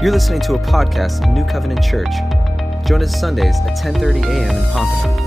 You're listening to a podcast of New Covenant Church. Join us Sundays at 10:30 a.m. in Pompano.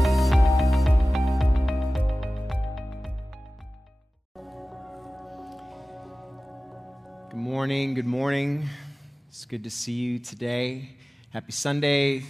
Good morning. Good morning. It's good to see you today. Happy Sunday.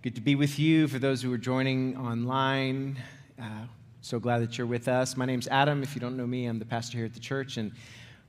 Good to be with you. For those who are joining online, uh, so glad that you're with us. My name's Adam. If you don't know me, I'm the pastor here at the church, and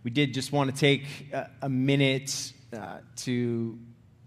we did just want to take a, a minute uh, to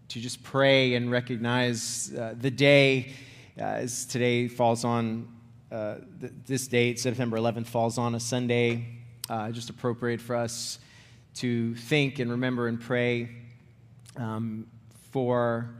to just pray and recognize uh, the day uh, as today falls on uh, th- this date, September 11th, falls on a Sunday. Just appropriate for us to think and remember and pray um, for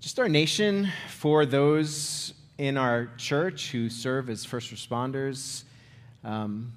just our nation, for those in our church who serve as first responders, um,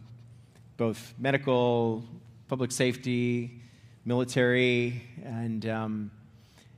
both medical, public safety, military, and um,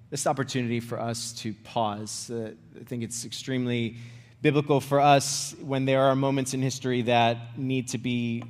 this opportunity for us to pause. Uh, I think it's extremely biblical for us when there are moments in history that need to be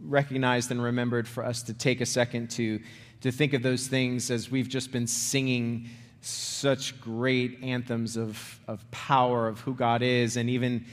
recognized and remembered for us to take a second to, to think of those things as we've just been singing such great anthems of, of power of who God is. And even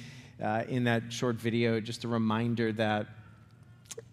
uh, in that short video, just a reminder that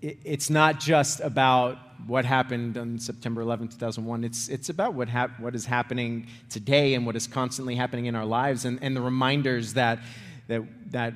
it, it's not just about what happened on September 11, 2001. It's, it's about what, hap- what is happening today and what is constantly happening in our lives and, and the reminders that, that, that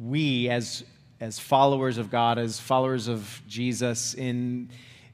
we, as, as followers of God, as followers of Jesus, in,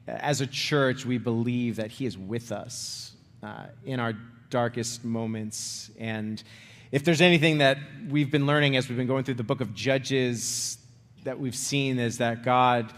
as a church, we believe that He is with us uh, in our darkest moments. And if there's anything that we've been learning as we've been going through the book of Judges, that we've seen is that God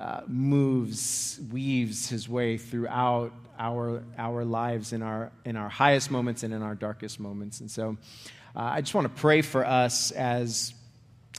uh, moves, weaves his way throughout our, our lives in our, in our highest moments and in our darkest moments. And so uh, I just want to pray for us as,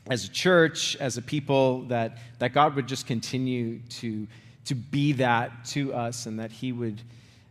as a church, as a people, that, that God would just continue to, to be that to us and that he would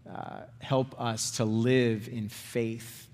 uh, help us to live in faith,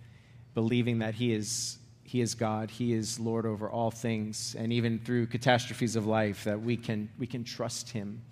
believing that he is he is God. He is Lord over all things. And even through catastrophes of life, that we can, we can trust Him.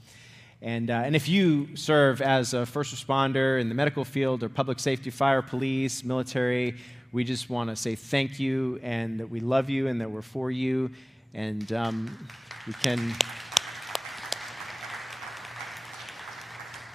And, uh, and if you serve as a first responder in the medical field or public safety, fire, police, military, we just want to say thank you and that we love you and that we're for you. And um, we can.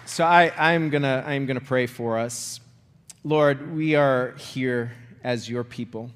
So I, I'm going to I'm going to pray for us. Lord, we are here as your people.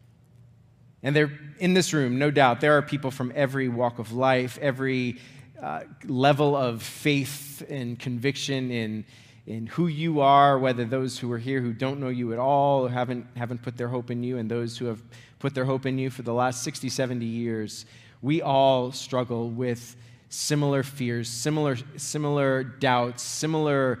And they're in this room, no doubt. There are people from every walk of life, every uh, level of faith and conviction in, in who you are, whether those who are here who don't know you at all or haven't, haven't put their hope in you, and those who have put their hope in you for the last 60, 70 years. We all struggle with similar fears, similar, similar doubts, similar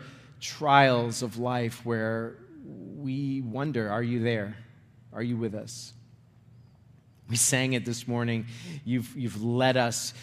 trials of life where we wonder are you there? Are you with us? We sang it this morning. You've, you've led us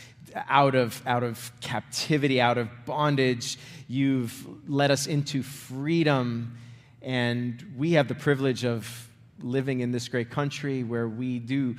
out of, out of captivity, out of bondage. You've led us into freedom. And we have the privilege of living in this great country where we do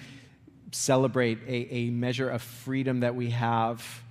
celebrate a, a measure of freedom that we have.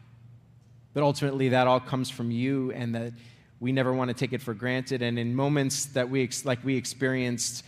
But ultimately, that all comes from you, and that we never want to take it for granted. And in moments that we, like we experienced,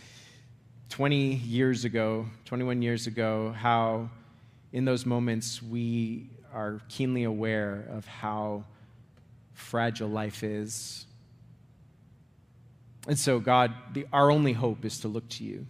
20 years ago, 21 years ago, how in those moments we are keenly aware of how fragile life is. And so, God, the, our only hope is to look to you.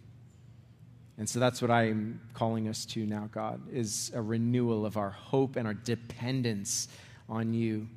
And so that's what I'm calling us to now, God, is a renewal of our hope and our dependence on you.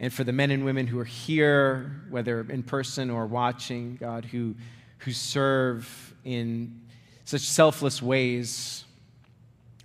And for the men and women who are here, whether in person or watching, God, who who serve in such selfless ways,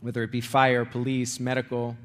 whether it be fire, police, medical,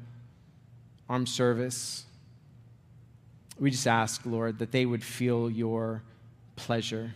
armed service. We just ask, Lord, that they would feel your pleasure,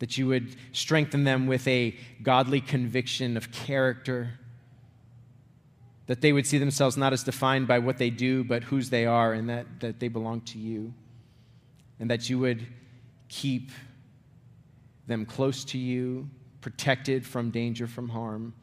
that you would strengthen them with a godly conviction of character, that they would see themselves not as defined by what they do, but whose they are, and that, that they belong to you, and that you would keep them close to you, protected from danger, from harm,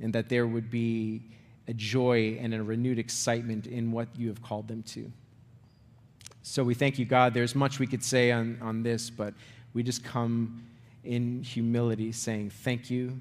and that there would be a joy and a renewed excitement in what you have called them to. So we thank you, God. There's much we could say on, on this, but we just come in humility saying thank you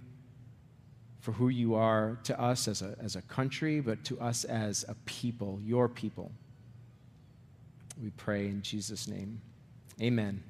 for who you are to us as a, as a country, but to us as a people, your people. We pray in Jesus' name. Amen.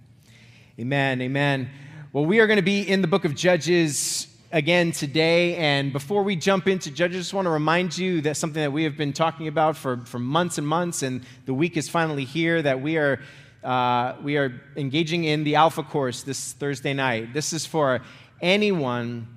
Amen. Amen. Well, we are going to be in the book of Judges again today. And before we jump into Judges, I just want to remind you that something that we have been talking about for, for months and months, and the week is finally here, that we are. Uh, we are engaging in the Alpha course this Thursday night. This is for anyone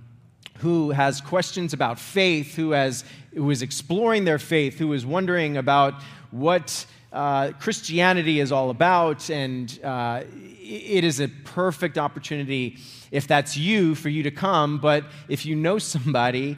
who has questions about faith, who, has, who is exploring their faith, who is wondering about what uh, Christianity is all about, and uh, it is a perfect opportunity if that's you for you to come. But if you know somebody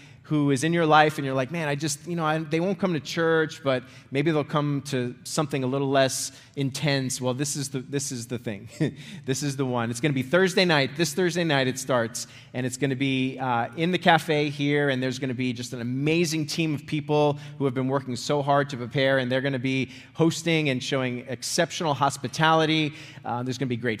who is in your life and you're like, man, I just, you know, I, they won't come to church, but maybe they'll come to something a little less intense. Well, this is the, this is the thing. this is the one. It's going to be Thursday night. This Thursday night it starts, and it's going to be uh, in the cafe here, and there's going to be just an amazing team of people who have been working so hard to prepare, and they're going to be hosting and showing exceptional hospitality. Uh, there's going to be great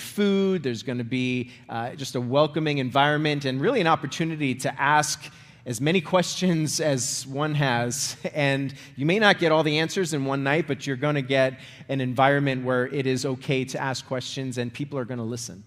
food. There's going to be uh, just a welcoming environment, and really an opportunity to ask as many questions as one has. And you may not get all the answers in one night, but you're going to get an environment where it is okay to ask questions and people are going to listen.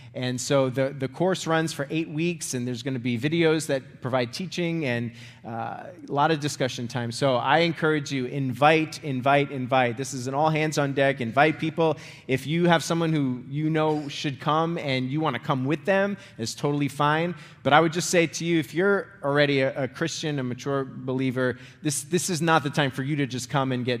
And so the, the course runs for eight weeks, and there's going to be videos that provide teaching and uh, a lot of discussion time. So I encourage you invite, invite, invite. This is an all hands on deck. Invite people. If you have someone who you know should come and you want to come with them, it's totally fine. But I would just say to you, if you're already a, a Christian, a mature believer, this, this is not the time for you to just come and get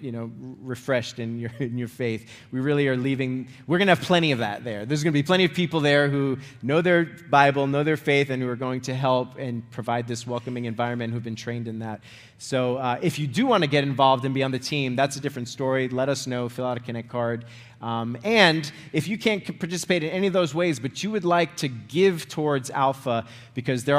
you know refreshed in your in your faith. We really are leaving. We're going to have plenty of that there. There's going to be plenty of people there who know their Bible, know their faith, and who are going to help and provide this welcoming environment, who've been trained in that. So uh, if you do want to get involved and be on the team, that's a different story. Let us know. Fill out a Connect card. Um, and if you can't participate in any of those ways, but you would like to give towards Alpha, because there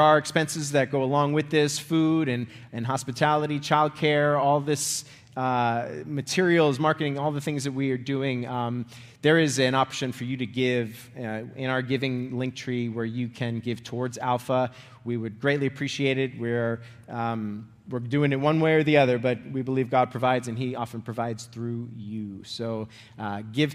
are expenses that go along with this food and, and hospitality, childcare, all this uh, materials, marketing, all the things that we are doing, um, there is an option for you to give uh, in our giving link tree where you can give towards Alpha. We would greatly appreciate it. We're, um, we're doing it one way or the other, but we believe God provides, and He often provides through you. So uh, give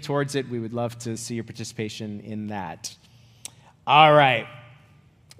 towards it. We would love to see your participation in that. All right.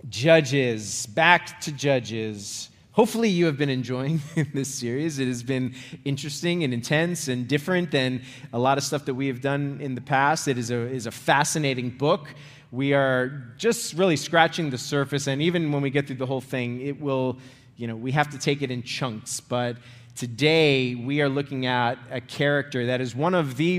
Judges. Back to Judges. Hopefully, you have been enjoying this series. It has been interesting and intense and different than a lot of stuff that we have done in the past. It is a, is a fascinating book. We are just really scratching the surface, and even when we get through the whole thing, it will, you know, we have to take it in chunks. But today, we are looking at a character that is one of the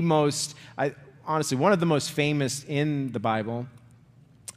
most, I, honestly, one of the most famous in the Bible.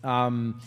Um,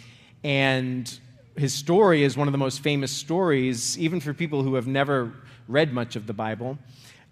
and his story is one of the most famous stories, even for people who have never read much of the Bible.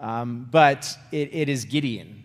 Um, but it, it is Gideon.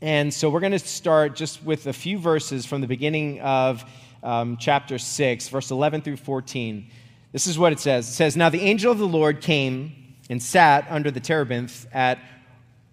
And so we're going to start just with a few verses from the beginning of um, chapter 6, verse 11 through 14. This is what it says It says, Now the angel of the Lord came and sat under the terebinth at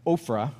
Ophrah,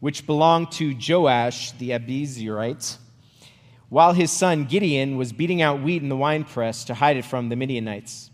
which belonged to Joash the Abiezrite while his son Gideon was beating out wheat in the winepress to hide it from the Midianites.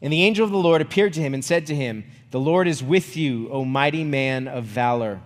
And the angel of the Lord appeared to him and said to him, The Lord is with you, O mighty man of valor.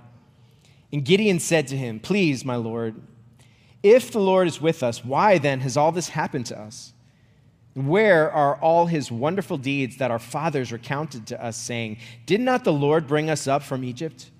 And Gideon said to him, Please, my Lord, if the Lord is with us, why then has all this happened to us? Where are all his wonderful deeds that our fathers recounted to us, saying, Did not the Lord bring us up from Egypt?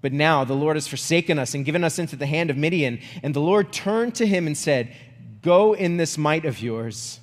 But now the Lord has forsaken us and given us into the hand of Midian. And the Lord turned to him and said, Go in this might of yours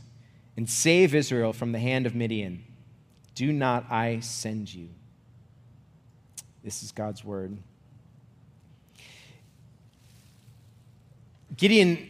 and save Israel from the hand of Midian. Do not I send you? This is God's word. Gideon,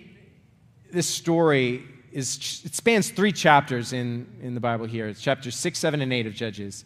this story is it spans three chapters in, in the Bible here. It's chapters six, seven, and eight of Judges.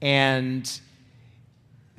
And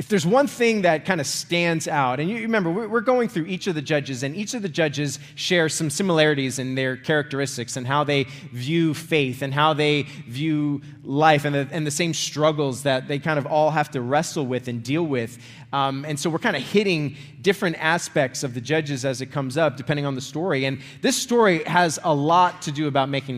if there's one thing that kind of stands out, and you remember, we're going through each of the judges, and each of the judges share some similarities in their characteristics and how they view faith and how they view life and the, and the same struggles that they kind of all have to wrestle with and deal with. Um, and so we're kind of hitting different aspects of the judges as it comes up, depending on the story. And this story has a lot to do about making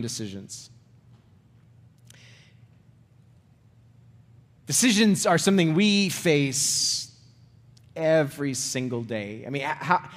decisions. Decisions are something we face every single day. I mean, how,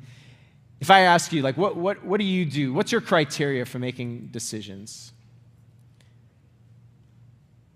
if I ask you, like, what, what, what do you do? What's your criteria for making decisions?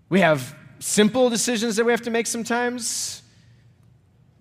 We have simple decisions that we have to make sometimes,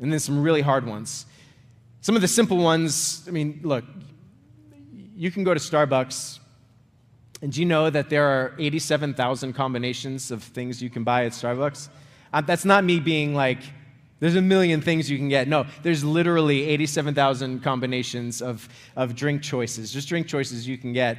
and then some really hard ones. Some of the simple ones, I mean, look, you can go to Starbucks and do you know that there are 87,000 combinations of things you can buy at Starbucks? Uh, that's not me being like, there's a million things you can get. No, there's literally 87,000 combinations of, of drink choices, just drink choices you can get.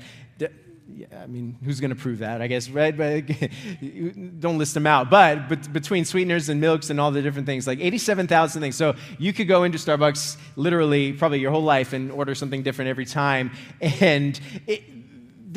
Yeah, I mean, who's going to prove that? I guess, right? But don't list them out. But, but between sweeteners and milks and all the different things, like 87,000 things. So you could go into Starbucks literally probably your whole life and order something different every time. And it,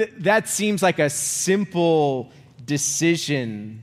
th- that seems like a simple decision.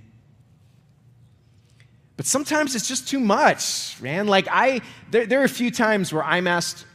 But sometimes it's just too much, man. Like, I, there, there are a few times where I'm asked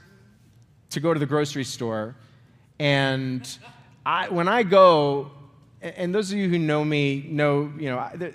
to go to the grocery store, and I, when I go, and those of you who know me know, you know,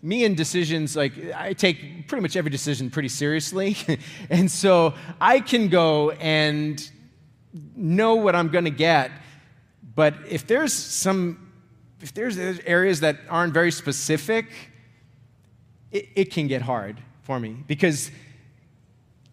me and decisions, like, I take pretty much every decision pretty seriously. and so I can go and know what I'm going to get but if there's some, if there's areas that aren't very specific, it, it can get hard for me because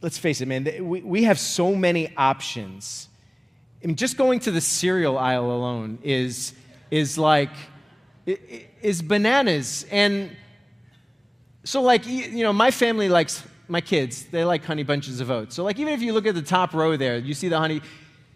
let's face it, man, we, we have so many options. I mean, just going to the cereal aisle alone is, is like, is bananas. And so, like, you know, my family likes, my kids, they like honey bunches of oats. So, like, even if you look at the top row there, you see the honey,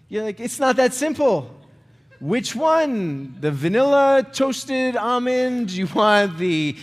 you're like, it's not that simple. Which one? The vanilla toasted almond? You want the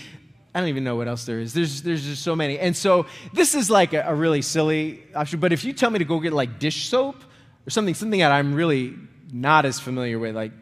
I don't even know what else there is. There's, there's just so many. And so this is like a, a, really silly option. But if you tell me to go get like dish soap or something, something that I'm really not as familiar with, like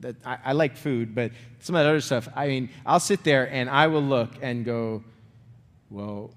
that I, I like food, but some of that other stuff, I mean, I'll sit there and I will look and go, well,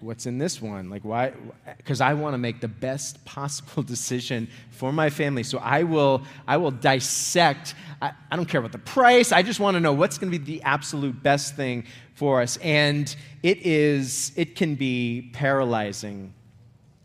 what's in this one? Like, why? Because I want to make the best possible decision for my family. So I will, I will dissect. I, I don't care about the price. I just want to know what's going to be the absolute best thing for us. And it is, it can be paralyzing.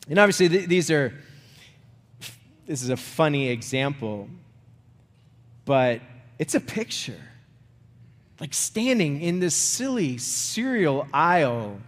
And obviously, th- these are, this is a funny example, but it's a picture. Like standing in this silly cereal aisle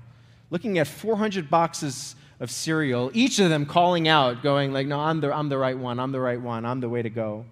looking at 400 boxes of cereal, each of them calling out, going like, no, I'm the, I'm the right one, I'm the right one, I'm the way to go.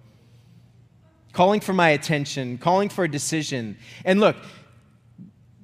Calling for my attention, calling for a decision. And look,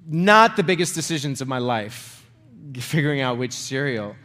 not the biggest decisions of my life, figuring out which cereal.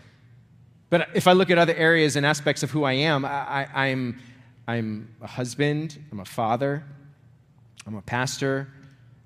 But if I look at other areas and aspects of who I am, I, I'm, I'm a husband, I'm a father, I'm a pastor,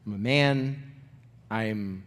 I'm a man, I'm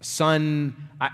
son. I,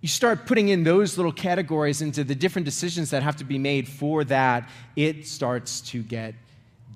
you start putting in those little categories into the different decisions that have to be made for that, it starts to get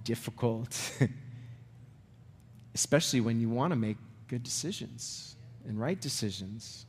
difficult. Especially when you want to make good decisions and right decisions.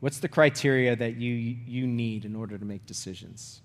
What's the criteria that you, you need in order to make decisions?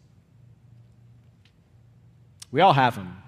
We all have them.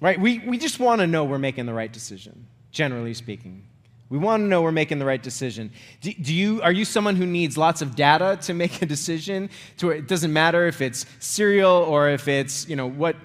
Right? We, we just want to know we're making the right decision, generally speaking. We want to know we're making the right decision. Do, do, you, are you someone who needs lots of data to make a decision? To it doesn't matter if it's cereal or if it's, you know, what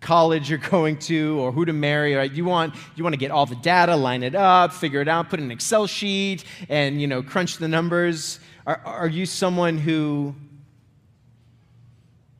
college you're going to or who to marry, right? You want, you want to get all the data, line it up, figure it out, put in an Excel sheet, and, you know, crunch the numbers. Are, are you someone who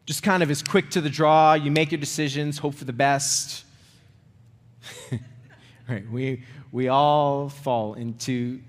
just kind of is quick to the draw, you make your decisions, hope for the best? right, we, we all fall into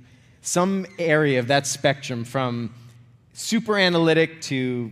some area of that spectrum from super analytic to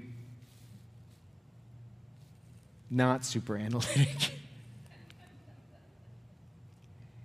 not super analytic.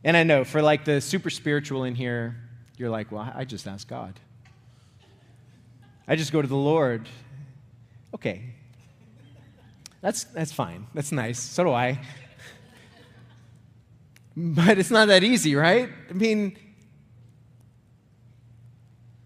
And I know for like the super spiritual in here, you're like, well, I just ask God. I just go to the Lord. Okay. That's, that's fine. That's nice. So do I. But it's not that easy, right? I mean,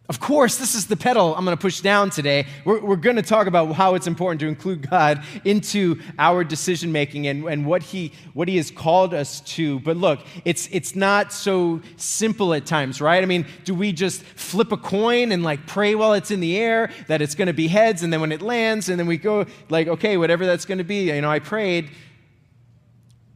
of course, this is the pedal I'm going to push down today. We're, we're going to talk about how it's important to include God into our decision making and, and what, he, what He has called us to. But look, it's, it's not so simple at times, right? I mean, do we just flip a coin and like pray while it's in the air that it's going to be heads, and then when it lands, and then we go like, okay, whatever that's going to be, you know, I prayed.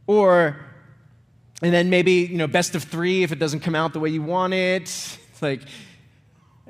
Or, and then maybe, you know, best of three if it doesn't come out the way you want it. It's like,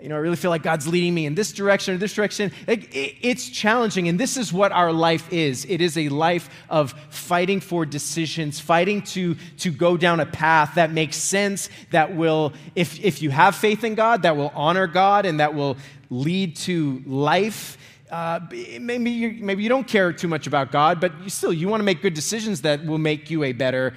you know, I really feel like God's leading me in this direction or this direction. It's challenging, and this is what our life is. It is a life of fighting for decisions, fighting to, to go down a path that makes sense, that will, if, if you have faith in God, that will honor God and that will lead to life. Uh, maybe, you, maybe you don't care too much about God, but you still, you want to make good decisions that will make you a better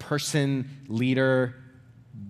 person, leader,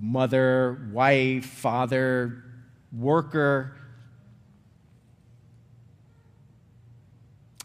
mother, wife, father, worker.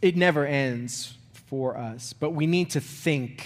It never ends for us, but we need to think.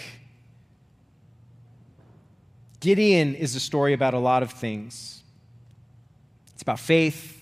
Gideon is a story about a lot of things. It's about faith,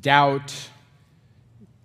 doubt,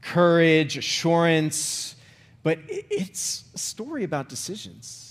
courage, assurance, but it's a story about decisions.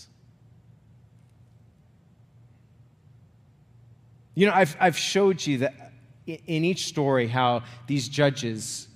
You know, I've, I've showed you that in each story how these judges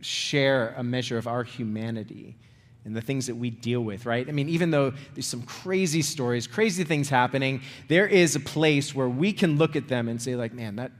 share a measure of our humanity and the things that we deal with, right? I mean, even though there's some crazy stories, crazy things happening, there is a place where we can look at them and say, like, man, that,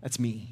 that's me.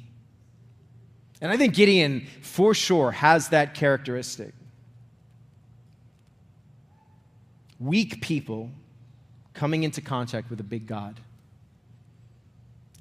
And I think Gideon, for sure, has that characteristic. Weak people coming into contact with a big God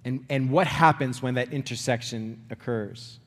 and, and what happens when that intersection occurs.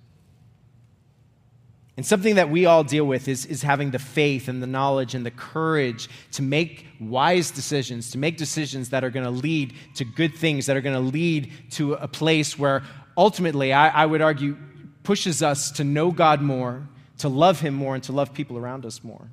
And something that we all deal with is, is having the faith and the knowledge and the courage to make wise decisions, to make decisions that are going to lead to good things, that are going to lead to a place where ultimately, I, I would argue, pushes us to know God more, to love Him more, and to love people around us more.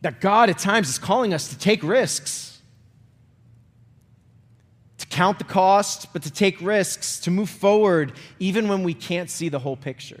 That God at times is calling us to take risks count the cost, but to take risks, to move forward, even when we can't see the whole picture.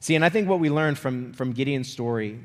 See, and I think what we learned from, from Gideon's story,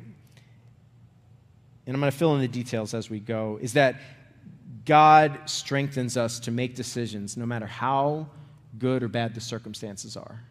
and I'm going to fill in the details as we go, is that God strengthens us to make decisions no matter how good or bad the circumstances are.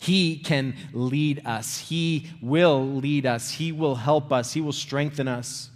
He can lead us. He will lead us. He will help us. He will strengthen us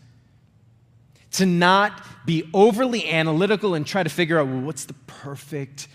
to not be overly analytical and try to figure out well, what's the perfect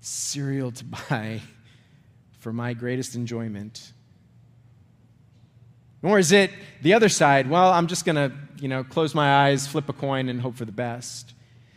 cereal to buy for my greatest enjoyment. Nor is it the other side? Well, I'm just going to, you know, close my eyes, flip a coin, and hope for the best.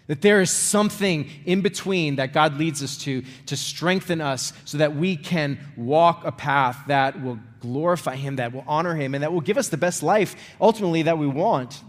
That there is something in between that God leads us to to strengthen us so that we can walk a path that will glorify Him, that will honor Him, and that will give us the best life ultimately that we want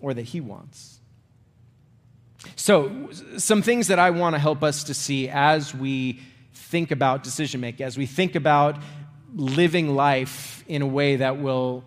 or that He wants. So, some things that I want to help us to see as we think about decision making, as we think about living life in a way that will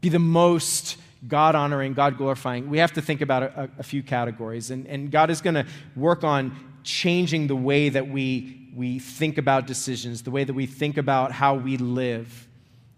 be the most God honoring, God glorifying, we have to think about a, a, few categories. And, and God is going to work on changing the way that we, we think about decisions, the way that we think about how we live.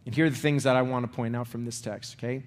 And here are the things that I want to point out from this text, okay?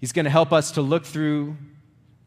He's going to help us to look through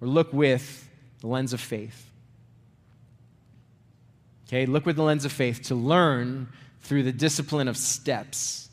or look with the lens of faith. Okay, look with the lens of faith to learn through the discipline of steps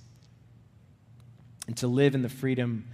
and to live in the freedom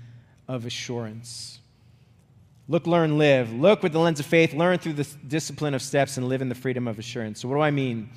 of assurance. Look, learn, live. Look with the lens of faith, learn through the discipline of steps, and live in the freedom of assurance. So, what do I mean?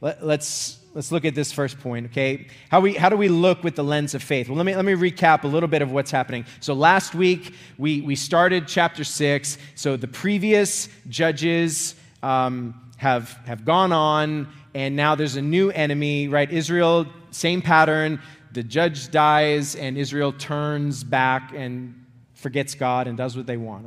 Let, us let's look at this first point, okay? How, we, how do we look with the lens of faith? Well, let me, let me recap a little bit of what's happening. So, last week, we, we started chapter 6. So, the previous judges um, have, have gone on and now there's a new enemy, right? Israel, same pattern. The judge dies, and Israel turns back and forgets God and does what they want,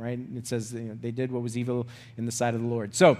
right? It says you know, they did what was evil in the sight of the Lord. So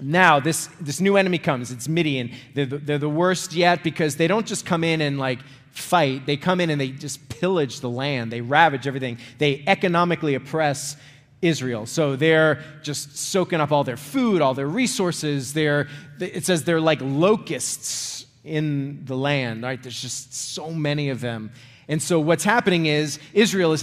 now this, this new enemy comes. It's Midian. They're the, they're the worst yet because they don't just come in and like fight, they come in and they just pillage the land, they ravage everything, they economically oppress Israel. So they're just soaking up all their food, all their resources. They're, it says they're like locusts in the land, right? There's just so many of them. And so what's happening is Israel is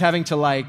having to like,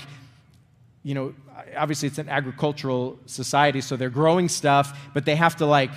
you know, obviously it's an agricultural society, so they're growing stuff, but they have to like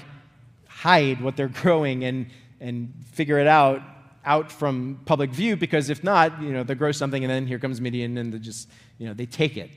hide what they're growing and, and figure it out out from public view because if not, you know, they grow something and then here comes Midian and they just, you know, they take it.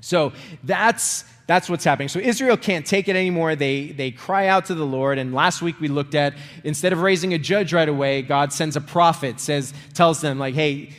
So that's that's what's happening. So Israel can't take it anymore. They, they cry out to the Lord. And last week we looked at instead of raising a judge right away, God sends a prophet, says, tells them, like, hey,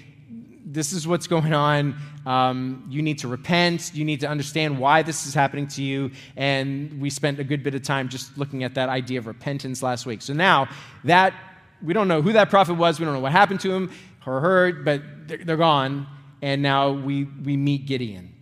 this is what's going on. Um, you need to repent. You need to understand why this is happening to you. And we spent a good bit of time just looking at that idea of repentance last week. So now that we don't know who that prophet was, we don't know what happened to him or her, but they're, they're gone. And now we, we meet Gideon,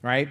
right?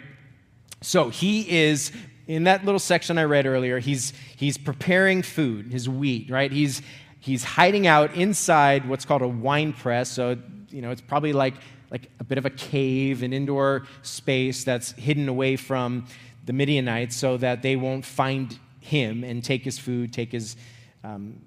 So he is in that little section I read earlier, he's, he's preparing food, his wheat, right? He's, he's hiding out inside what's called a wine press. So, you know, it's probably like, like a bit of a cave, an indoor space that's hidden away from the Midianites so that they won't find him and take his food, take his, um,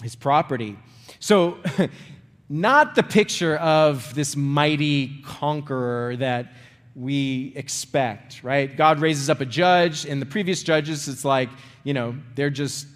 his property. So, not the picture of this mighty conqueror that we expect, right? God raises up a judge, and the previous judges, it's like, you know, they're just,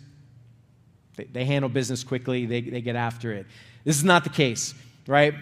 they, they handle business quickly, they, they get after it. This is not the case, right?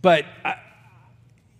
But uh,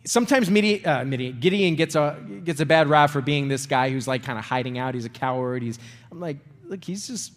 sometimes Midian, uh, Midian, Gideon gets a, gets a bad rap for being this guy who's like kind of hiding out. He's a coward. He's, I'm like, look, he's just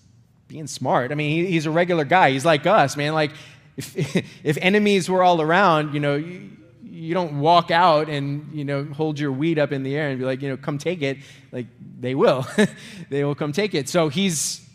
being smart. I mean, he, he's a regular guy. He's like us, man. Like, if, if enemies were all around, you know, you, you don't walk out and you know hold your weed up in the air and be like you know come take it like they will they will come take it so he's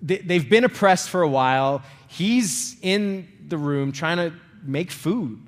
they've been oppressed for a while he's in the room trying to make food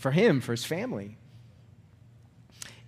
for him for his family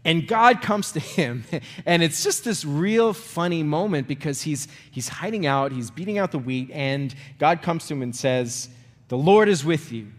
and god comes to him and it's just this real funny moment because he's he's hiding out he's beating out the wheat and god comes to him and says the lord is with you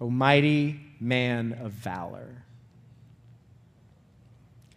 o mighty man of valor.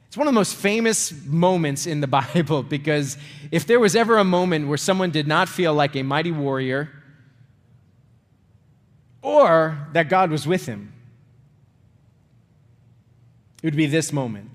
It's one of the most famous moments in the Bible because if there was ever a moment where someone did not feel like a mighty warrior or that God was with him, it would be this moment.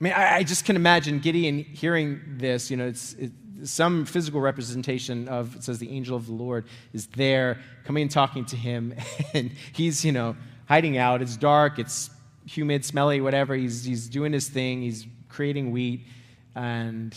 I mean, I, I just can imagine Gideon hearing this. You know, it's, it, some physical representation of, it says the angel of the Lord is there coming and talking to him, and he's, you know, hiding out. It's dark, it's humid, smelly, whatever. He's, he's doing his thing, he's creating wheat, and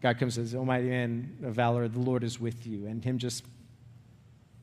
God comes and says, Oh, mighty man of valor, the Lord is with you. And him just,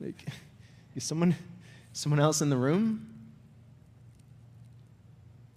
like, is someone, someone else in the room?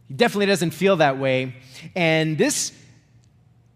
He definitely doesn't feel that way. And this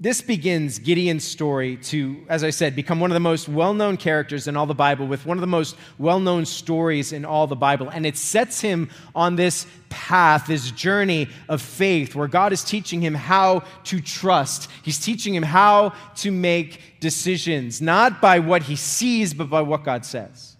this begins Gideon's story to, as I said, become one of the most well known characters in all the Bible, with one of the most well known stories in all the Bible. And it sets him on this path, this journey of faith, where God is teaching him how to trust. He's teaching him how to make decisions, not by what he sees, but by what God says.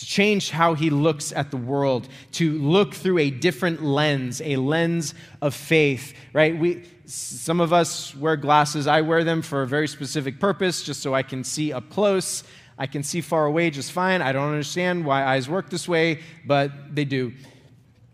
To change how he looks at the world, to look through a different lens, a lens of faith, right? We, some of us wear glasses. I wear them for a very specific purpose, just so I can see up close. I can see far away just fine. I don't understand why eyes work this way, but they do.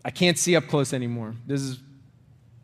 I can't see up close anymore. This is,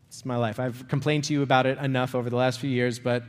this is my life. I've complained to you about it enough over the last few years, but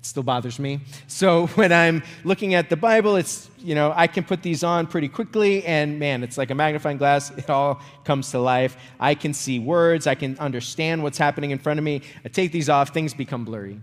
it still bothers me. So when I'm looking at the Bible, it's, you know, I can put these on pretty quickly, and man, it's like a magnifying glass. It all comes to life. I can see words, I can understand what's happening in front of me. I take these off, things become blurry.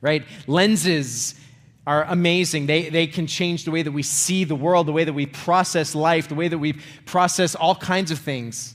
Right? Lenses are amazing. They, they can change the way that we see the world, the way that we process life, the way that we process all kinds of things.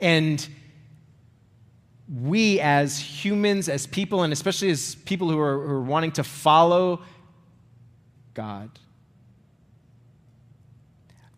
And we, as humans, as people, and especially as people who are, who are wanting to follow God,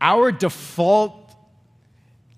our default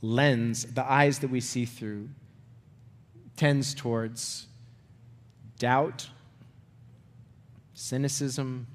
lens, the eyes that we see through, tends towards doubt, cynicism,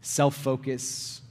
self focus.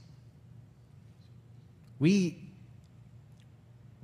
We,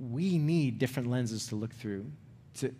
we need different lenses to look through to,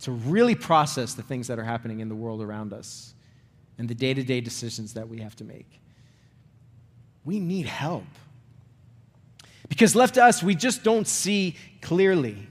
to really process the things that are happening in the world around us and the day to day decisions that we have to make. We need help. Because left to us, we just don't see clearly.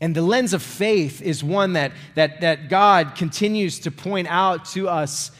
And the lens of faith is one that, that, that God continues to point out to us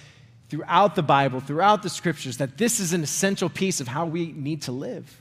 throughout the Bible, throughout the scriptures, that this is an essential piece of how we need to live.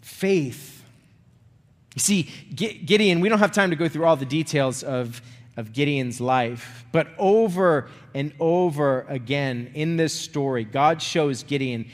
Faith. You see, Gideon, we don't have time to go through all the details of, of Gideon's life, but over and over again in this story, God shows Gideon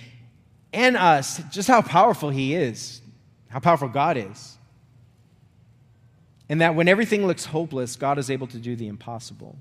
and us just how powerful he is, how powerful God is. And that when everything looks hopeless, God is able to do the impossible.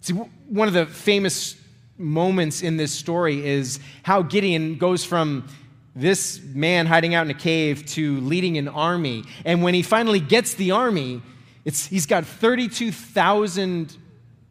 See, one of the famous moments in this story is how Gideon goes from this man hiding out in a cave to leading an army. And when he finally gets the army, he's got 32,000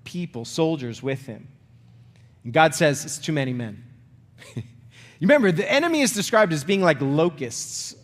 people, soldiers with him. And God says, It's too many men. you remember, the enemy is described as being like locusts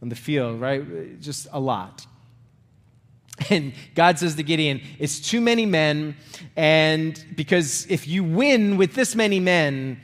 on the field, right? Just a lot. And God says to Gideon, It's too many men, and because if you win with this many men,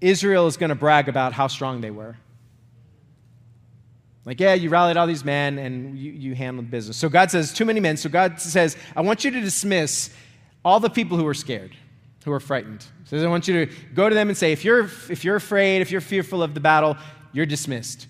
Israel is going to brag about how strong they were. Like, yeah, you rallied all these men and you, you handled business. So God says, Too many men. So God says, I want you to dismiss all the people who are scared, who are frightened. So I want you to go to them and say, If you're, if you're afraid, if you're fearful of the battle, you're dismissed.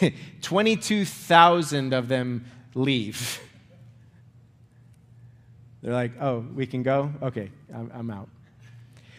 22,000 of them leave. They're like, oh, we can go? Okay, I'm, I'm out.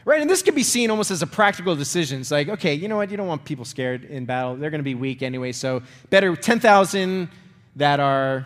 Right, and this can be seen almost as a practical decision. It's like, okay, you know what? You don't want people scared in battle. They're going to be weak anyway, so better 10,000 that are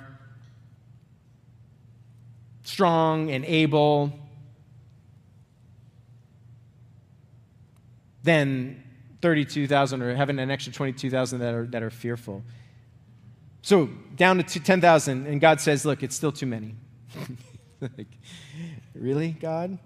strong and able than 32,000 or having an extra 22,000 that are, that are fearful. So down to 10,000, and God says, Look, it's still too many. like, really, God?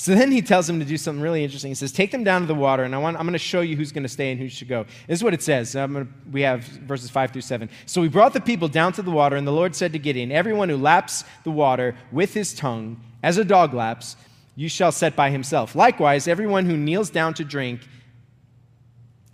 So then he tells him to do something really interesting. He says, Take them down to the water, and I want, I'm going to show you who's going to stay and who should go. This is what it says. Gonna, we have verses 5 through 7. So we brought the people down to the water, and the Lord said to Gideon, Everyone who laps the water with his tongue, as a dog laps, you shall set by himself. Likewise, everyone who kneels down to drink,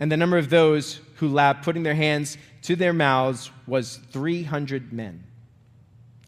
and the number of those who lap, putting their hands to their mouths was 300 men.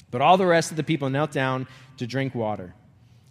But all the rest of the people knelt down to drink water.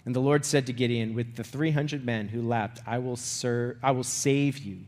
And the Lord said to Gideon, With the 300 men who lapped, I will, serve, I will save you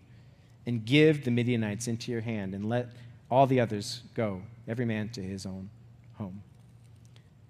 and give the Midianites into your hand, and let all the others go, every man to his own home.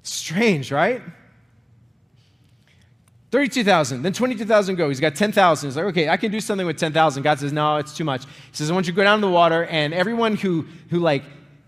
Strange, right? 32,000. Then 22,000 go. He's got 10,000. He's like, okay, I can do something with 10,000. God says, no, it's too much. He says, I want you to go down to the water, and everyone who, who like,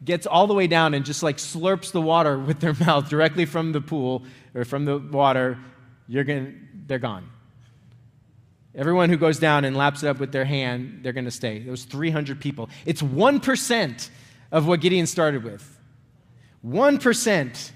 gets all the way down and just like slurps the water with their mouth directly from the pool or from the water, you're going they're gone. Everyone who goes down and laps it up with their hand, they're to stay. Those 300 people. It's 1% of what Gideon started with. 1%.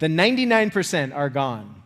The 99% are gone.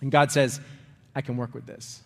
And God says, I can work with this.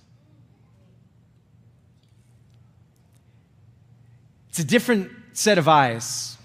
It's a different set of eyes.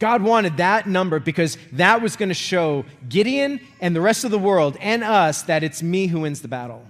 God wanted that number because that was going to show Gideon and the rest of the world and us that it's me who wins the battle.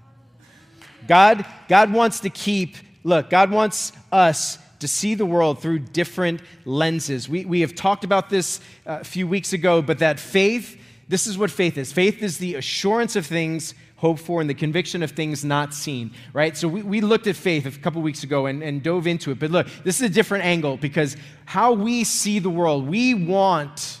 God, God wants to keep, look, God wants us to see the world through different lenses. We, we have talked about this uh, a few weeks ago, but that faith this is what faith is faith is the assurance of things hoped for and the conviction of things not seen, right? So we, we looked at faith a couple weeks ago and, and dove into it. But look, this is a different angle because how we see the world, we want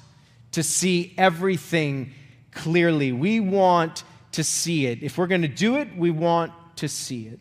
to see everything clearly. We want to see it. If we're going to do it, we want to see it.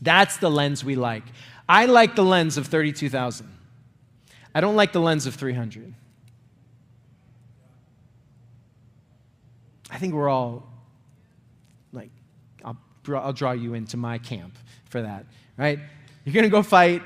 That's the lens we like. I like the lens of 32,000. I don't like the lens of 300. I think we're all like, I'll, I'll draw you into my camp for that, right? You're going to go fight.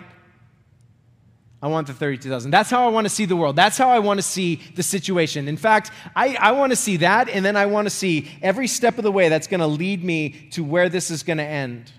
I want the 32,000. That's how I want to see the world. That's how I want to see the situation. In fact, I, I want to see that, and then I want to see every step of the way that's going to lead me to where this is going to end.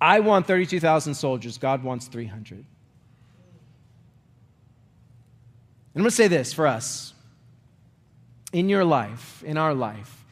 I want 32,000 soldiers. God wants 300. And I'm going to say this for us. In your life, in our life,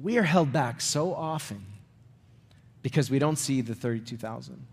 we are held back so often because we don't see the 32,000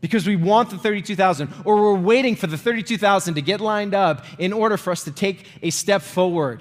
because we want the 32,000 or we're waiting for the 32,000 to get lined up in order for us to take a step forward.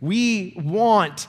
We want,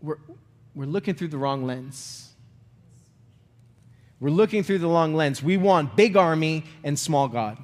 we're, we're looking through the wrong lens. We're looking through the long lens. We want big army and small God.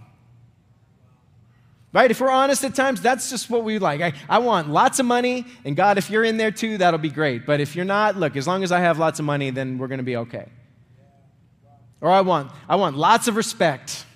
Right? If we're honest at times, that's just what we like. I, I want lots of money, and God, if you're in there too, that'll be great. But if you're not, look, as long as I have lots of money, then we're going to be okay. Or I want, I want lots of respect.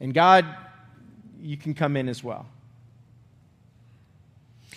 And God, you can come in as well.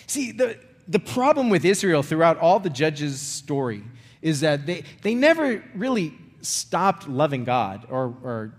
See, the, the problem with Israel throughout all the judges' story is that they, they never really stopped loving God or, or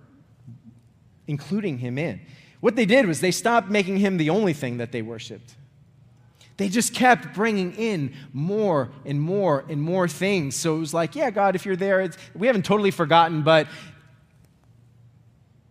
including Him in. What they did was they stopped making Him the only thing that they worshiped. They just kept bringing in more and more and more things. So it was like, yeah, God, if you're there, we haven't totally forgotten, but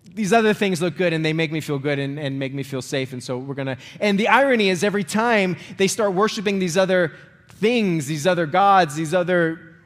these other things look good and they make me feel good and, and make me feel safe. And so we're going to. And the irony is, every time they start worshiping these other things, these other gods, these other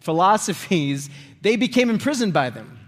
philosophies, they became imprisoned by them.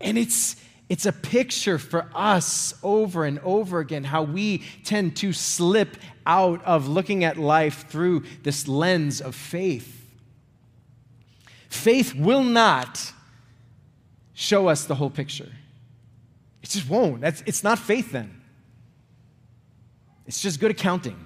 And it's it's a picture for us over and over again how we tend to slip out of looking at life through this lens of faith. Faith will not show us the whole picture. It just won't. That's, it's not faith then. It's just good accounting,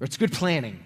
or it's good planning,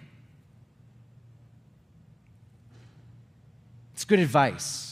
it's good advice.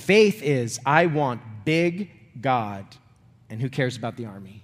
Faith is, I want big God, and who cares about the army?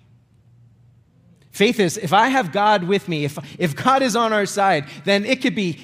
Faith is, if I have God with me, if, if God is on our side, then it could be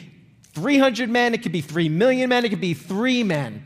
300 men, it could be 3 million men, it could be three men.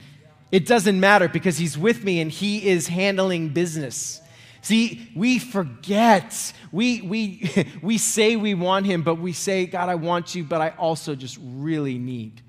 It doesn't matter because He's with me and He is handling business. See, we forget. We, we, we say we want Him, but we say, God, I want you, but I also just really need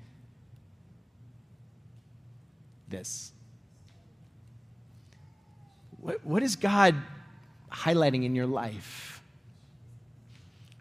this. What, what is God highlighting in your life?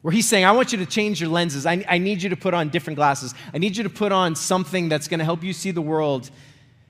Where He's saying, I want you to change your lenses. I, I need you to put on different glasses. I need you to put on something that's going to help you see the world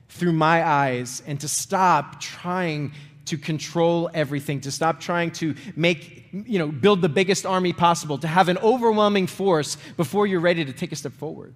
through my eyes and to stop trying to control everything, to stop trying to make, you know, build the biggest army possible, to have an overwhelming force before you're ready to take a step forward.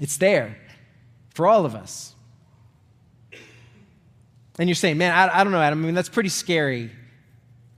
It's there for all of us. And you're saying, man, I, I don't know, Adam. I mean, that's pretty scary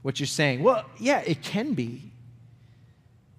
what you're saying. Well, yeah, it can be.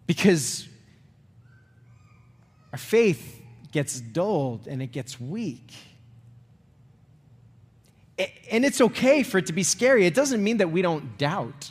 Because our faith gets dulled and it gets weak. And it's okay for it to be scary. It doesn't mean that we don't doubt.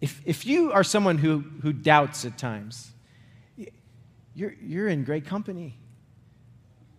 If, if you are someone who, who doubts at times, you're, you're in great company.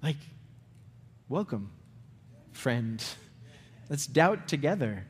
Like, welcome friend. Let's doubt together.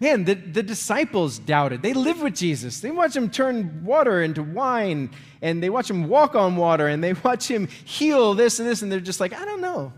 Man, the, the disciples doubted. They lived with Jesus. They watch him turn water into wine, and they watch him walk on water, and they watch him heal this and this, and they're just like, I don't know.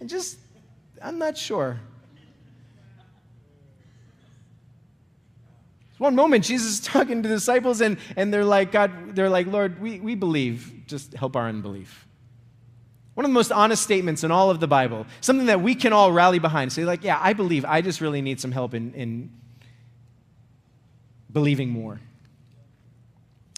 And just, I'm not sure. One moment, Jesus is talking to the disciples, and, and they're like, God, they're like, Lord, we, we believe. Just help our unbelief. One of the most honest statements in all of the Bible, something that we can all rally behind. Say, like, yeah, I believe. I just really need some help in, in believing more.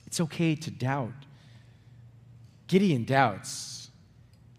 It's okay to doubt. Gideon doubts.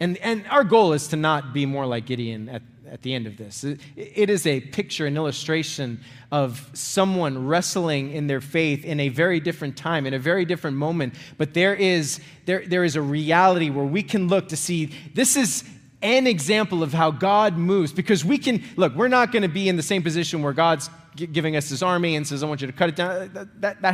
And, and our goal is to not be more like Gideon at, at the end of this. It, is a picture, an illustration of someone wrestling in their faith in a very different time, in a very different moment. But there is, there, there is a reality where we can look to see this is an example of how God moves because we can, look, we're not going to be in the same position where God's giving us his army and says, I want you to cut it down. That, that, that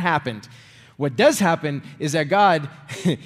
happened. What does happen is that God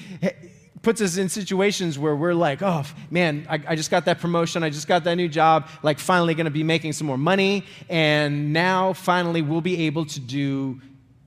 puts us in situations where we're like, oh, man, I, I, just got that promotion. I just got that new job. Like, finally, to be making some more money. And now, finally, we'll be able to do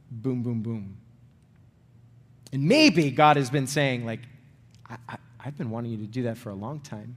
boom, boom, boom. And maybe God has been saying, like, I, I, I've been wanting you to do that for a long time.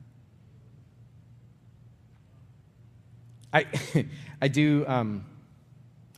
I, I do, um,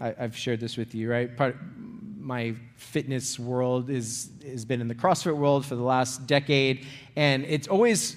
I, have shared this with you, right? Part, my fitness world is, has been in the CrossFit world for the last decade, and it's always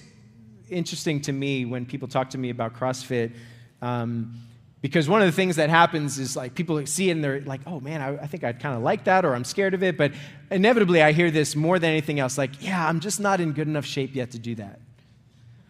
interesting to me when people talk to me about CrossFit. Um, because one of the things that happens is like people see it and they're like, oh man, I, I think I'd kind of like that or I'm scared of it. But inevitably, I hear this more than anything else like, yeah, I'm just not in good enough shape yet to do that.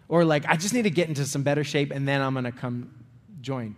Or like, I just need to get into some better shape and then I'm going to come join.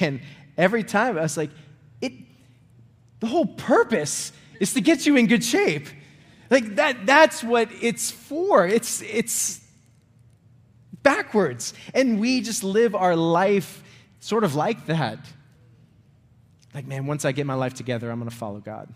And every time I was like, the whole purpose is to get you in good shape. Like that, that's what it's for. It's, it's backwards. And we just live our life sort of like that. Like, man, once I get my life together, I'm going to follow God.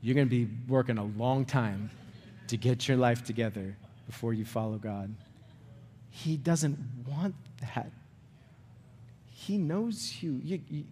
You're going to be working a long time to get your life together before you follow God. He doesn't want that. He knows you. you, you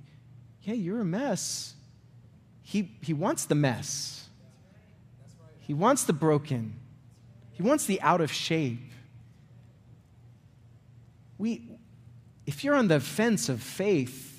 yeah, you're a mess. He, he wants the mess. He wants the broken. He wants the out of shape. We, if you're on the fence of faith,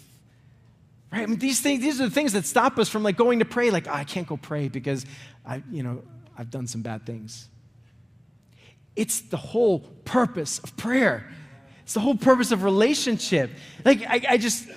right? I mean, these things, these are the things that stop us from like going to pray. Like, oh, I can't go pray because I, you know, I've done some bad things. It's the whole purpose of prayer. It's the whole purpose of relationship. Like, I, I just,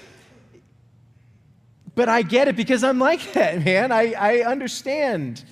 but I get it because I'm like that, man. I, I understand.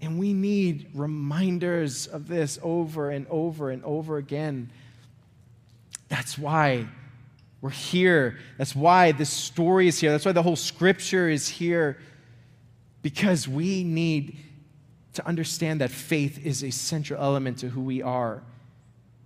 And we need reminders of this over and over and over again. That's why we're here. That's why this story is here. That's why the whole scripture is here. Because we need to understand that faith is a central element to who we are.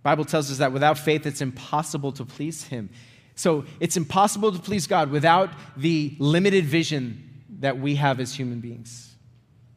Bible tells us that without faith it's impossible to please him. So it's impossible to please God without the limited vision that we have as human beings.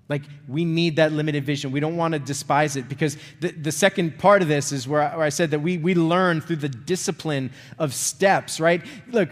Like, we need that limited vision. We don't want to despise it because the, the second part of this is where I, where I said that we, we learn through the discipline of steps, right? Look,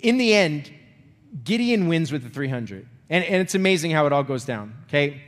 in the end, Gideon wins with the 300. And, and it's amazing how it all goes down, okay?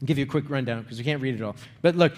I'll give you a quick rundown because we can't read it all. But look,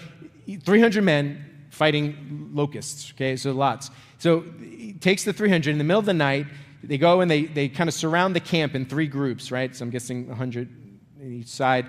300 men fighting locusts, okay? So lots. So he takes the 300 in the middle of the night. They go and they, they kind of surround the camp in three groups, right? So I'm guessing 100 each side.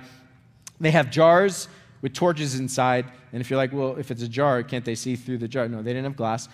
They have jars with torches inside. And if you're like, well, if it's a jar, can't they see through the jar? No, they didn't have glass.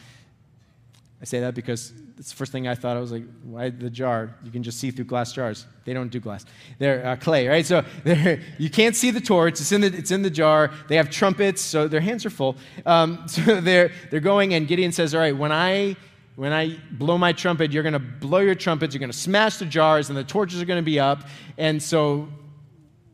I say that because it's the first thing I thought. I was like, why the jar? You can just see through glass jars. They don't do glass. They're uh, clay, right? So you can't see the torch. It's in the, it's in the jar. They have trumpets, so their hands are full. Um, so they're, they're going, and Gideon says, all right, when I, when I blow my trumpet, you're going to blow your trumpets. You're going to smash the jars, and the torches are going to be up. And so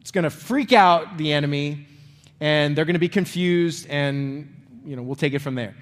it's going to freak out the enemy, and they're going to be confused, and you know, we'll take it from there.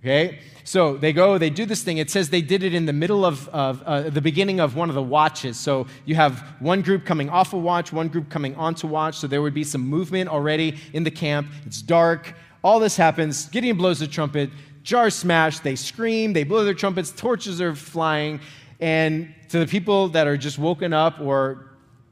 Okay? So they go, they do this thing. It says they did it in the middle of, of uh, the beginning of one of the watches. So you have one group coming off a watch, one group coming onto watch. So there would be some movement already in the camp. It's dark. All this happens. Gideon blows the trumpet. Jars smash. They scream. They blow their trumpets. Torches are flying. And to the people that are just woken up or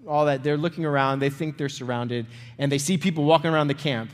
all that, they're looking around, they think they're surrounded, and they see people walking around the camp,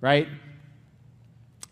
right?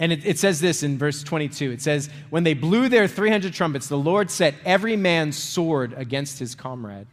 And it, it, says this in verse 22 it says, When they blew their 300 trumpets, the Lord set every man's sword against his comrade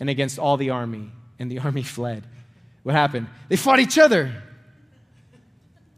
and against all the army, and the army fled. What happened? They fought each other.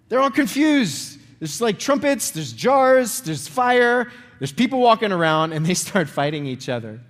They're all confused. There's like trumpets, there's jars, there's fire, there's people walking around, and they start fighting each other.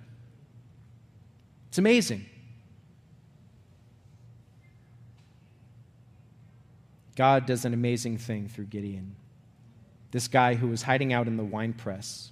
It's amazing. God does an amazing thing through Gideon. This guy who was hiding out in the wine press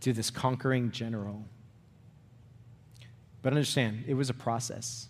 to this conquering general. But understand, it was a process.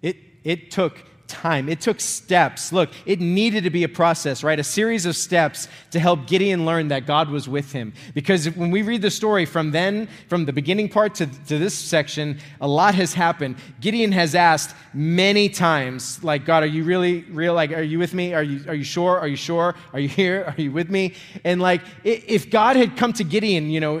It, it took time. It took steps. Look, it needed to be a process, right? A series of steps to help Gideon learn that God was with him. Because when we read the story from then, from the beginning part to, to this section, a lot has happened. Gideon has asked many times, like, God, are you really real? Like, are you with me? Are you, are you sure? Are you sure? Are you here? Are you with me? And like, if God had come to Gideon, you know,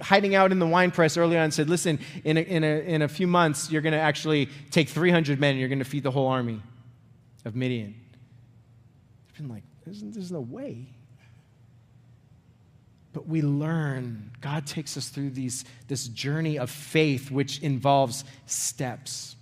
hiding out in the wine press early on and said, listen, in a, in a, in a few months, you're going to actually take 300 men and you're going to feed the whole army of Midian. It's been like, there's, there's no way. But we learn, God takes us through these, this journey of faith, which involves steps.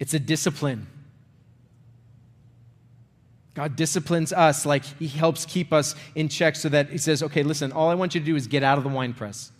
It's a discipline. God disciplines us like He helps keep us in check so that He says, okay, listen, all I want you to do is get out of the wine press.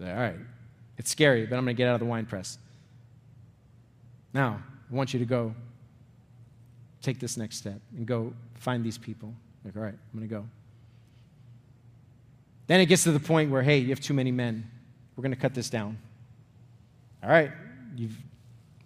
All right, it's scary, but I'm going to get out of the wine press. Now, I want you to go take this next step and go find these people. Like, all right, I'm going to go. Then it gets to the point where, hey, you have too many men. We're going to cut this down. All right, you've,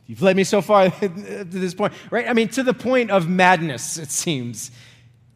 you've led me so far to this point, right? I mean, to the point of madness, it seems.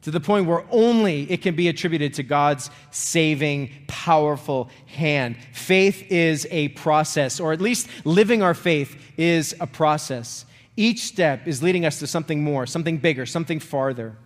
To the point where only it can be attributed to God's saving, powerful hand. Faith is a process, or at least living our faith is a process. Each step is leading us to something more, something bigger, something farther.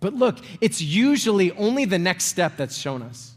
But look, it's usually only the next step that's shown us.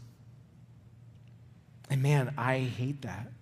And man, I hate that.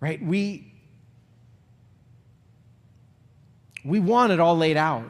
Right? We we want it all laid out.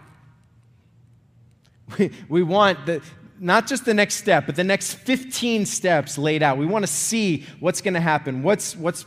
We, we want the not just the next step, but the next 15 steps laid out. We want to see what's going to happen, what's, what's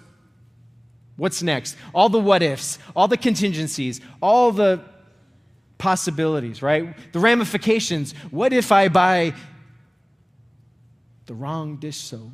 What's next? All the what ifs, all the contingencies, all the possibilities, right? The ramifications. What if I buy the wrong dish soap?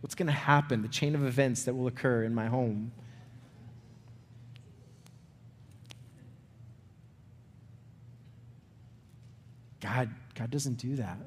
What's going to happen? The chain of events that will occur in my home. God, God doesn't do that.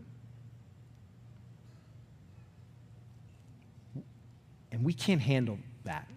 And we can't handle that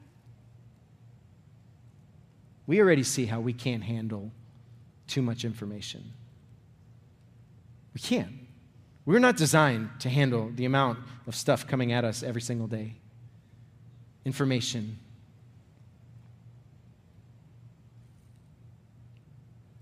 we already see how we can't handle too much information. We can't. We're not designed to handle the amount of stuff coming at us every single day. Information.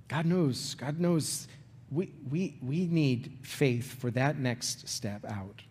God knows. God knows we, we, we need faith for that next step out.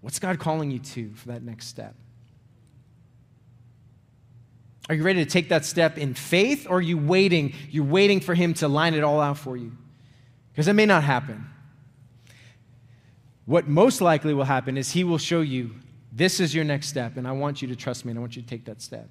What's God calling you to for that next step? Are you ready to take that step in faith or are you waiting? You're waiting for Him to line it all out for you? Because it may not happen. What most likely will happen is He will show you this is your next step, and I want you to trust me and I want you to take that step.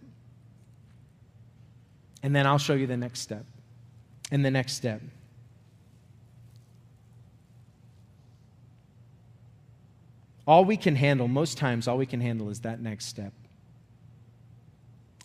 And then I'll show you the next step and the next step. All we can handle, most times, all we can handle is that next step.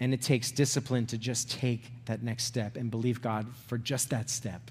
And it takes discipline to just take that next step and believe God for just that step.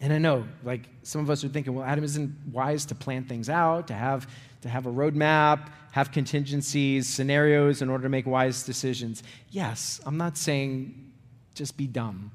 And I know, like some of us are thinking, well, Adam isn't wise to plan things out, to have to have a roadmap, have contingencies, scenarios in order to make wise decisions. Yes, I'm not saying just be dumb.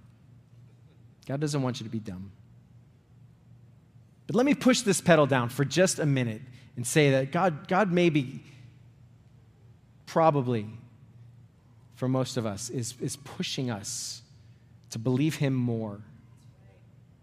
God doesn't want you to be dumb. But let me push this pedal down for just a minute and say that God, God may be probably for most of us is, is pushing us to believe Him more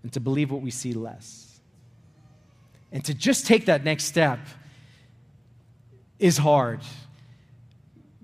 and to believe what we see less. And to just take that next step is hard.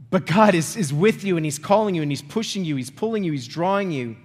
But God is, is with you and He's calling you and He's pushing you, He's pulling you, He's drawing you.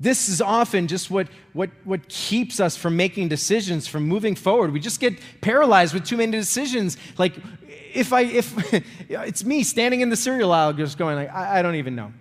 This is often just what, what, what keeps us from making decisions, from moving forward. We just get paralyzed with too many decisions. Like, if I, if it's me standing in the cereal aisle just going like, I, I don't even know.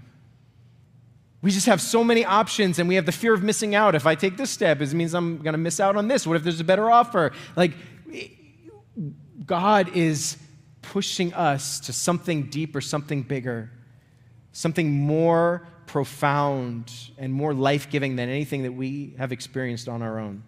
We just have so many options and we have the fear of missing out. If I take this step, it means I'm going to miss out on this. What if there's a better offer? Like, God is pushing us to something deeper, something bigger, something more profound and more life giving than anything that we have experienced on our own.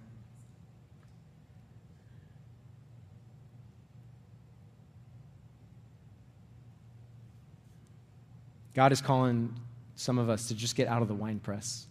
God is calling some of us to just get out of the wine press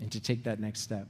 and to take that next step.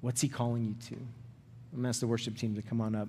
What's He calling you to? I'm going to ask the worship team to come on up.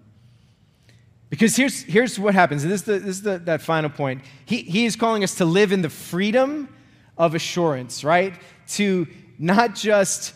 Because here's, here's what happens. This is, the, this is the, that final point. He, he is calling us to live in the freedom of assurance, right? To not just,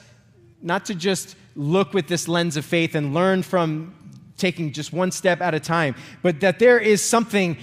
not to just look with this lens of faith and learn from taking just one step at a time, but that there is something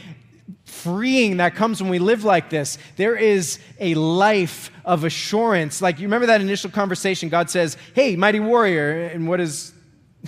freeing that comes when we live like this. There is a life of assurance. Like you remember that initial conversation, God says, Hey, mighty warrior. And what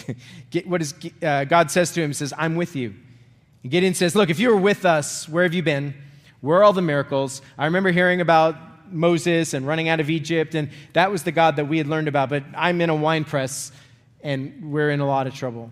is, what is uh, God says to him? Says, I'm with you. And Gideon says, Look, if you were with us, where have you been? Where are all the miracles? I remember hearing about Moses and running out of Egypt, and that was the God that we had learned about, but I'm in a wine press and we're in a lot of trouble.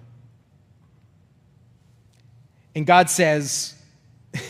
And God says,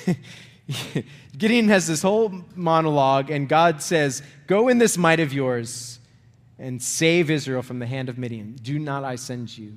Gideon has this whole monologue, and God says, Go in this might of yours and save Israel from the hand of Midian. Do not I send you?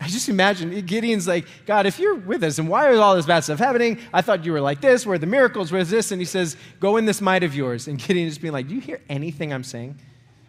I just imagine Gideon's like, God, if you're with us, and why is all this bad stuff happening? I thought you were like this, where the miracles, where's this? And he says, Go in this might of yours. And Gideon just being like, Do you hear anything I'm saying?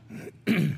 but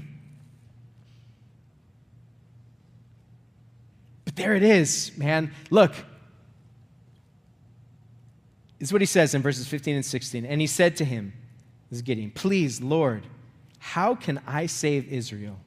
there it is, man. Look, this is what he says in verses 15 and 16. And he said to him, This is Gideon, Please, Lord, how can I save Israel?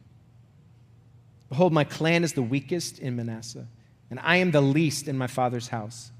Behold, my clan is the weakest in Manasseh, and I am the least in my father's house.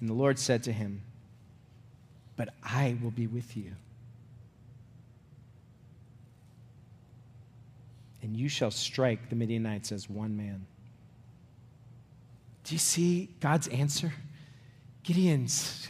And the Lord said to him, But I will be with you. And you shall strike the Midianites as one man. Do you see God's answer? Gideon's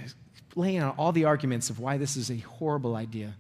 laying out all the arguments of why this is a horrible idea.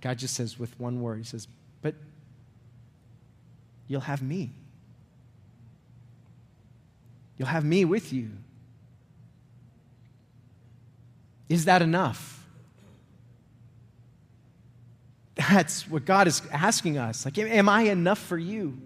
God just says with one word, He says, But you'll have me. You'll have me with you. Is that enough? That's what God is asking us. Like, am I enough for you?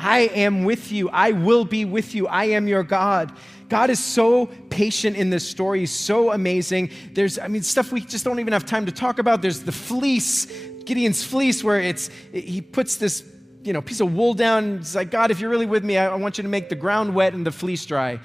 I am with you. I will be with you. I am your God. God is so patient in this story. He's so amazing. There's, I mean, stuff we just don't even have time to talk about. There's the fleece, Gideon's fleece, where it's, he puts this, you know, piece of wool down. It's like, God, if you're really with me, I, I want you to make the ground wet and the fleece dry.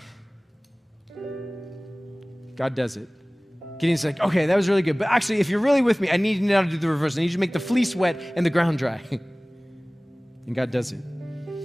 God does it. Gideon's like, okay, that was really good. But actually, if you're really with me, I need you now to do the reverse. I need you to make the fleece wet and the ground dry. and God does it.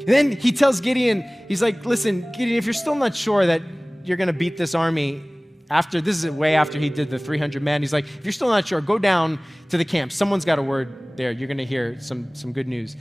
And then he tells Gideon, he's like, listen, Gideon, if you're still not sure that you're going to beat this army after, this is way after he did the 300 men, he's like, if you're still not sure, go down to the camp. Someone's got a word there. You're going to hear some, some good news.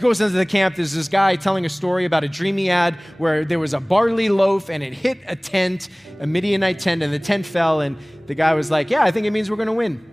Goes into the camp. There's this guy telling a story about a dream he had where there was a barley loaf and it hit a tent, a Midianite tent, and the tent fell. And the guy was like, Yeah, I think it means we're going to win.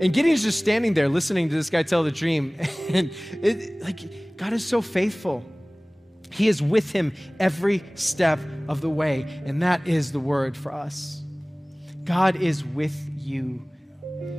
And Gideon's just standing there listening to this guy tell the dream. And it, like, God is so faithful. He is with him every step of the way. And that is the word for us. God is with you.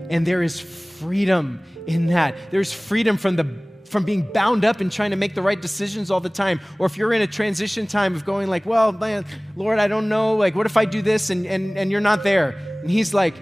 And there is freedom in that. There's freedom from the from being bound up and trying to make the right decisions all the time. Or if you're in a transition time of going like, well, man, Lord, I don't know. Like, what if I do this and, and, and you're not there? And he's like,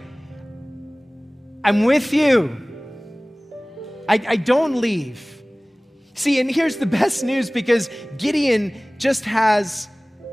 I'm with you. I, I don't leave. See, and here's the best news because Gideon just has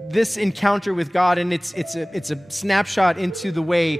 this encounter with God, and it's, it's, a, it's a snapshot into the way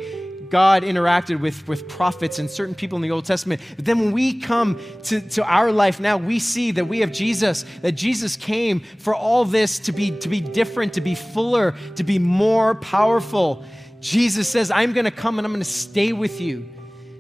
God interacted with, with prophets and certain people in the Old Testament. But then when we come to, to our life now, we see that we have Jesus, that Jesus came for all this to be, to be different, to be fuller, to be more powerful. Jesus says, I'm going to come and I'm going to stay with you.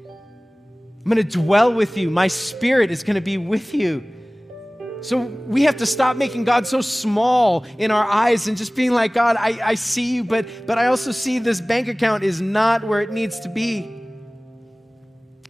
I'm going to dwell with you. My spirit is going to be with you. So we have to stop making God so small in our eyes and just being like, God, I, I see you, but, but I also see this bank account is not where it needs to be.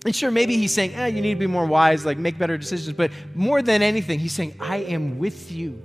And sure, maybe he's saying, eh, you need to be more wise, like make better decisions. But more than anything, he's saying, I am with you.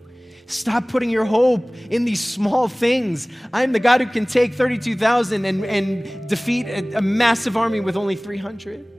Stop putting your hope in these small things. I'm the God who can take 32,000 and, defeat a, a massive army with only 300.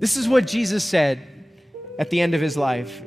This is what Jesus said at the end of his life.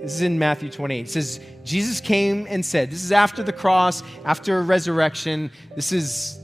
This is in Matthew 28. It says, Jesus came and said, This is after the cross, after resurrection. This is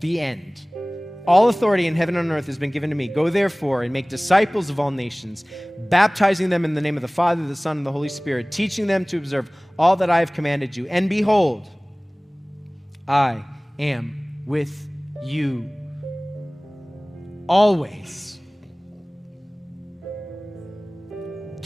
the end. All authority in heaven and earth has been given to me. Go therefore and make disciples of all nations, baptizing them in the name of the Father, the Son, and the Holy Spirit, teaching them to observe all that I have commanded you. And behold, I am with you always.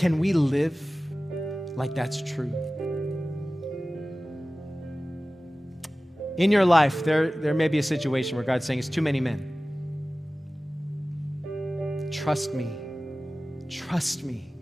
Can we live like that's true? In your life, there, there may be a situation where God's saying it's too many men. Trust me. Trust me.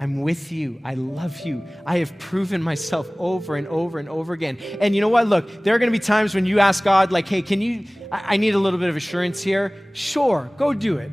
I'm with you. I love you. I have proven myself over and over and over again. And you know what? Look, there are going to be times when you ask God, like, hey, can you, I, I need a little bit of assurance here. Sure, go do it.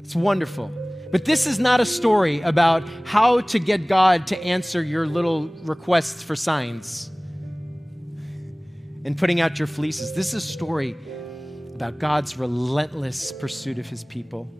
It's wonderful. But this is not a story about how to get God to answer your little requests for signs and putting out your fleeces. This is a story about God's relentless pursuit of his people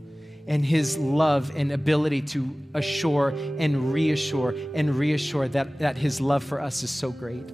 and his love and ability to assure and reassure and reassure that, that his love for us is so great.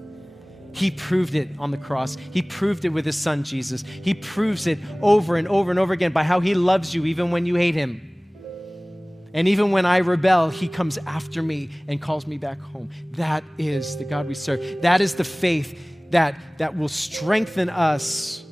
He proved it on the cross. He proved it with his son Jesus. He proves it over and over and over again by how he loves you even when you hate him. And even when I rebel, he comes after me and calls me back home. That is the God we serve. That is the faith that, that will strengthen us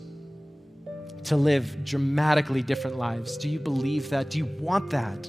to live dramatically different lives. Do you believe that? Do you want that?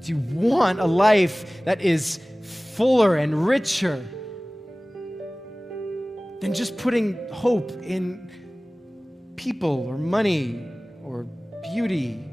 Do you want a life that is fuller and richer than just putting hope in people or money or beauty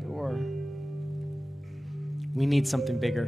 we need something bigger.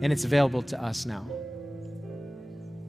And it's available to us now.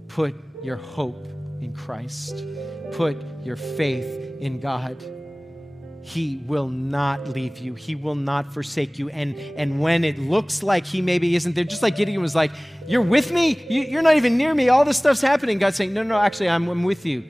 Put your hope in Christ. Put your faith in God. He will not leave you. He will not forsake you. And, and when it looks like He maybe isn't there, just like Gideon was like, You're with me? You, are not even near me. All this stuff's happening. God's saying, No, no, actually, I'm, I'm with you.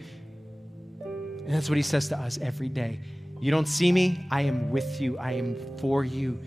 And that's what He says to us every day. You don't see me? I am with you. I am for you.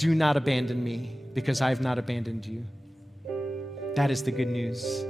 Do not abandon me because I have not abandoned you. That is the good news.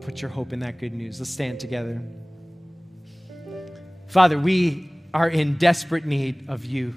Put your hope in that good news. Let's stand together. Father, we are in desperate need of you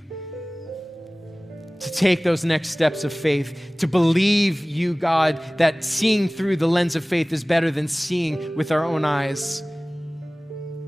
to take those next steps of faith, to believe you, God, that seeing through the lens of faith is better than seeing with our own eyes.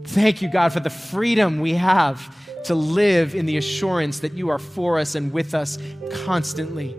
Thank you, God, for the freedom we have to live in the assurance that you are for us and with us constantly.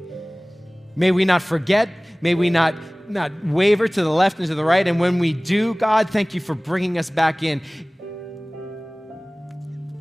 May we not forget, may we not, not waver to the left and to the right. And when we do, God, thank you for bringing us back in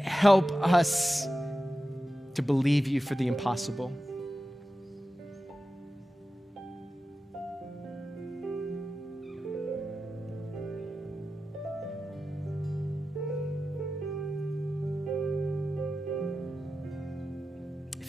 help us to believe you for the impossible.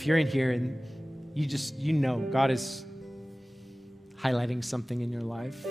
If you're in here and you just, you know, God is highlighting something in your life.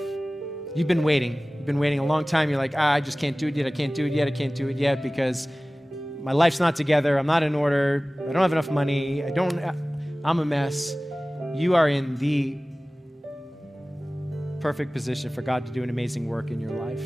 You've been waiting. You've been waiting a long time. You're like, ah, I just can't do it yet. I can't do it yet. I can't do it yet because my life's not together, I'm not in order, I don't have enough money, I don't, I'm a mess. You are in the perfect position for God to do an amazing work in your life.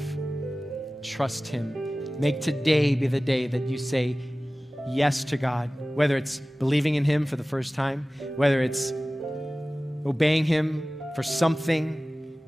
Trust Him. Make today be the day that you say yes to God, whether it's believing in Him for the first time, whether it's obeying Him for something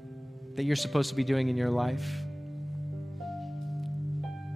that you're supposed to be doing in your life.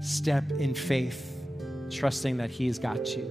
Step in faith trusting that He's got you.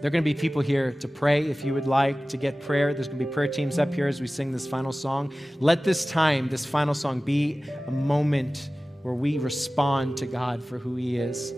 There are going to be people here to pray if you would like to get prayer. There's going to be prayer teams up here as we sing this final song. Let this time, this final song, be a moment where we respond to God for who He is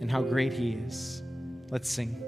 and how great He is. Let's sing.